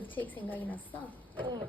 그 책 생각이 났어? 응.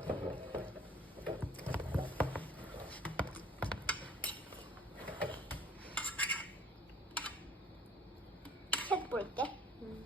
책 볼게. 응.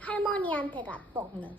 할머니한테 갔어. 맞아.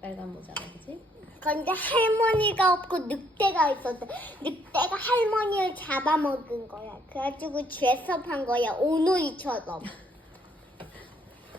빨간 모자가 그지? 근데 할머니가 없고 늑대가 있었어. 늑대가 할머니를 잡아먹은 거야. 그래가지고 죄섭한 거야. 오노이처럼.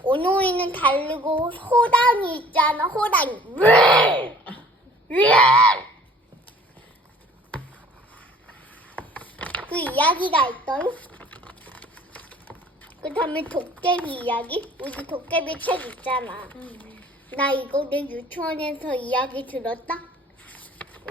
오노이는 다르고 호랑이 있잖아. 호랑이. 그 이야기가 있던. 그 다음에 도깨비 이야기. 우리 도깨비 책 있잖아. 응. 나 이거 내 유치원에서 이야기 들었다.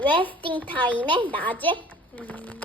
웨스팅 타임에 낮에 음.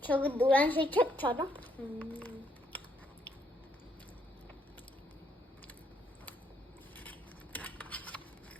저기 노란색 책처럼 음.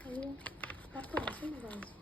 아니야. 앞으로 마시는 거야지.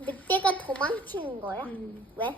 늑대가 도망치는 거야. 음. 왜?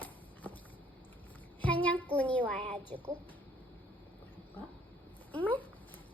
사냥꾼이 와가지고. 볼까? 응?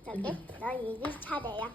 저기 너 이제 차례야.